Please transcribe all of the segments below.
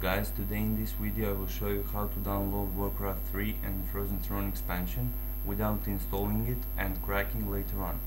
guys, today in this video I will show you how to download Warcraft 3 and Frozen Throne expansion without installing it and cracking later on.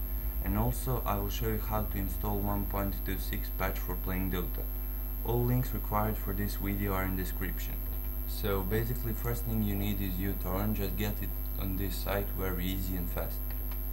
And also I will show you how to install 1.26 patch for playing Dota. All links required for this video are in description. So basically first thing you need is uTorrent, just get it on this site very easy and fast.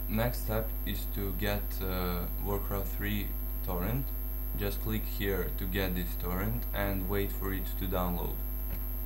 Next step is to get uh, Warcraft 3 torrent just click here to get this torrent and wait for it to download.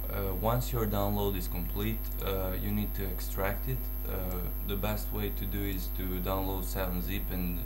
Uh, once your download is complete, uh, you need to extract it. Uh, the best way to do is to download 7-zip and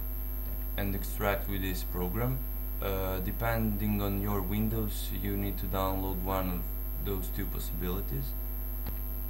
and extract with this program. Uh, depending on your Windows, you need to download one of those two possibilities.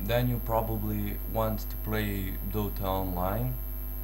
Then you probably want to play Dota online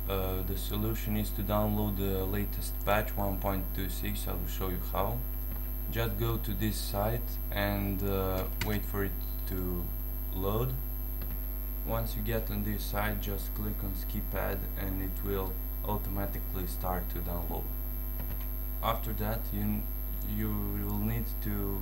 uh, the solution is to download the latest patch 1.26 I will show you how. Just go to this site and uh, wait for it to load. Once you get on this site just click on skip ad and it will automatically start to download. After that you you will need to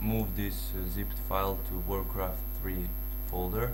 move this uh, zipped file to warcraft 3 folder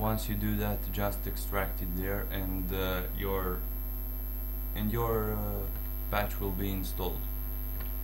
once you do that just extract it there and uh, your and your uh, patch will be installed.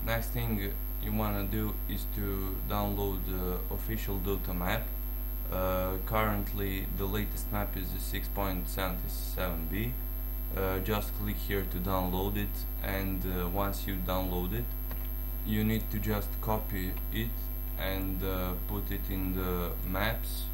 Next thing you want to do is to download the official Dota map. Uh, currently the latest map is 6.77b uh, just click here to download it and uh, once you download it you need to just copy it and uh, put it in the maps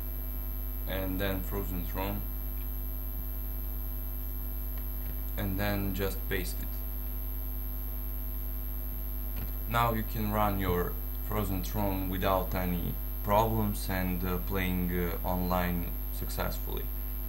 and then frozen throne and then just paste it. Now you can run your frozen throne without any problems and uh, playing uh, online successfully.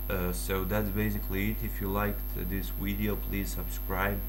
Uh, so that's basically it. If you liked this video please subscribe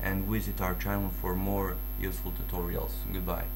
and visit our channel for more useful tutorials. Goodbye